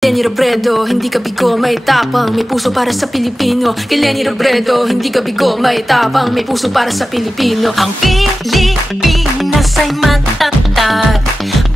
Lenny Robredo, hindi ka bigo, may tapang May puso para sa Pilipino. Kay Lenny Robredo, hindi ka bigo, may tapang May puso para sa Pilipino. Ang Pilipinas ay matatag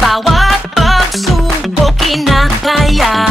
Bawat pagsubok kinakaya.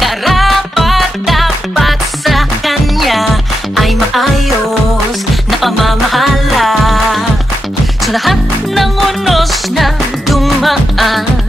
Karapat dapat sa kanya Ay maayos na pamamahala. Sa lahat ng unos na dumaan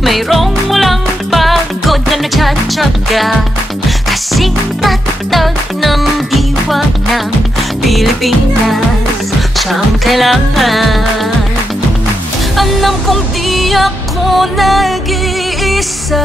Mayroong walang pagod na nagtsatsaga Kasing tatag ng diwa ng Pilipinas. Siyang kailangan. Alam kong di ako nag-iisa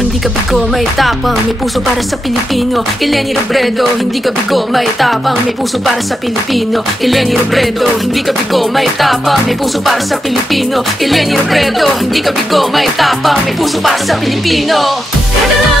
hindi ka bigo, may tapang May puso para sa Pilipino. Kay Lenny Robredo, hindi ka bigo, may tapang May puso para sa Pilipino. Kay Lenny Robredo, hindi ka bigo, may tapang May puso para sa Pilipino. Kay Lenny Robredo, hindi ka bigo, may tapang May puso para sa Pilipino. Ito lang